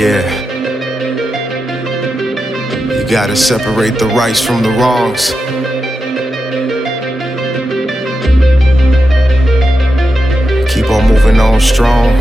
Yeah. You gotta separate the rights from the wrongs. Keep on moving on strong.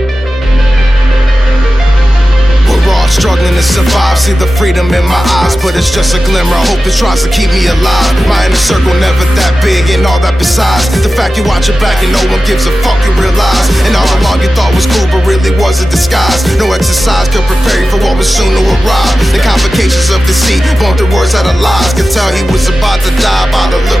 Struggling to survive. See the freedom in my eyes, but it's just a glimmer. I hope it tries to keep me alive. My inner circle never that big, and all that besides. The fact you watch your back and no one gives a fuck, you realize. And all along you thought was cool, but really was a disguise. No exercise could prepare you for what was soon to arrive. The complications of deceit, born the words out of lies. Could tell he was about to die by the look.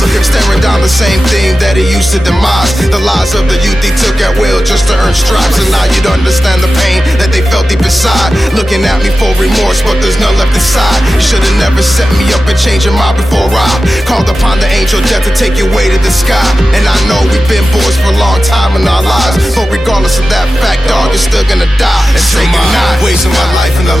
Staring down the same thing that he used to demise. The lies of the youth he took at will just to earn stripes. And now you'd understand the pain that they felt deep inside. Looking at me for remorse, but there's none left inside. You should've never set me up and changed your mind before I called upon the angel death to take you way to the sky. And I know we've been boys for a long time in our lives, but regardless of that fact, dog, you're still gonna die and say goodnight. Of my life and the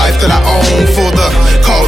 life that I own for the call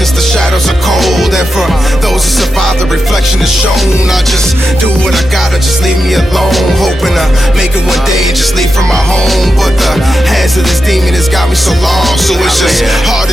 darkness, the shadows are cold, and for those who survive, the reflection is shown. I just do what I gotta, just leave me alone, hoping to make it one day and just leave from my home. But the hands of this demon has got me so long, so it's just hard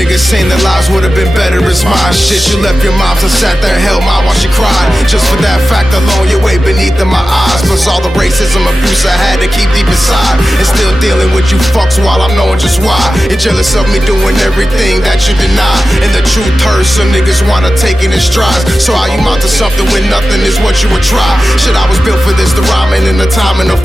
niggas saying their lives would have been better as mine. Shit, you left your moms so sat there and held mine while she cried. Just for that fact alone, you're way beneath in my eyes. Plus all the racism abuse I had to keep deep inside. And still dealing with you fucks while I'm knowing just why. You're jealous of me doing everything that you deny. And the truth hurts, some niggas wanna take it in strides. So how you mount to something when nothing is what you would try? Shit, I was built for this, the rhyming and the time and the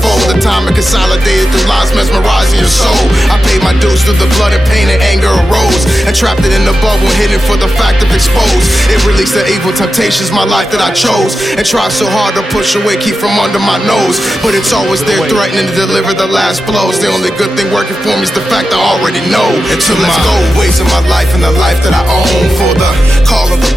fold. The time and consolidated through lines mesmerizing your soul. I paid my dues through the blood and pain and anger arose. Trapped it in the bubble, hidden for the fact of exposed. It released the evil temptations, my life that I chose. And tried so hard to push away, keep from under my nose. But it's always there threatening to deliver the last blows. The only good thing working for me is the fact I already know. And so let's go. Ways of my life and the life that I own. For the call of the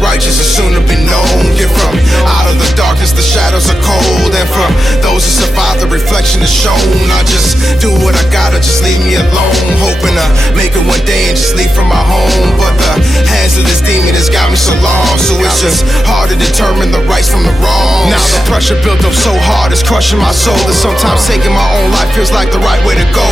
righteous is soon to be known. Get from out of the darkness, the shadows are cold. And from those who survive, reflection is shown. I just do what I gotta, just leave me alone. Hoping to make it one day and just leave from my home. But the hands of this demon has got me so long. So it's just hard to determine the rights from the wrongs. Now the pressure built up so hard, it's crushing my soul. That sometimes taking my own life feels like the right way to go.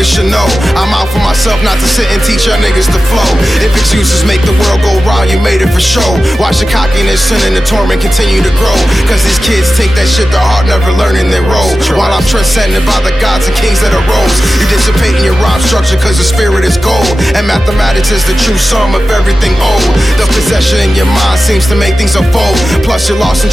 Niggas should know. I'm out for myself, not to sit and teach y'all niggas to flow. If excuses make the world go round, you made it for show. Watch the cockiness, sin, and the torment continue to grow. Cause these kids take that shit to heart, never learning their role. While I'm transcended by the gods and kings that arose. You dissipate in your rhyme structure cause your spirit is gold. And mathematics is the true sum of everything old. The possession in your mind seems to make things unfold. Plus, you're lost in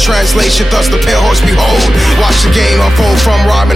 translation, thus the pale horse behold. Watch the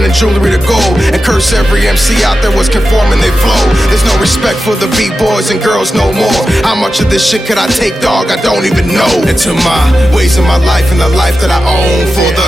and jewelry to gold. And curse every MC out there was conforming they flow. There's no respect for the beat boys and girls no more. How much of this shit could I take, dog? I don't even know. Into my ways of my life and the life that I own. For the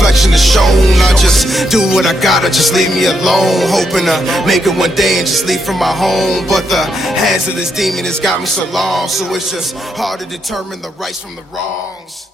reflection is shown. I just do what I gotta, just leave me alone. Hoping to make it one day and just leave from my home. But the hands of this demon has got me so long, so it's just hard to determine the rights from the wrongs.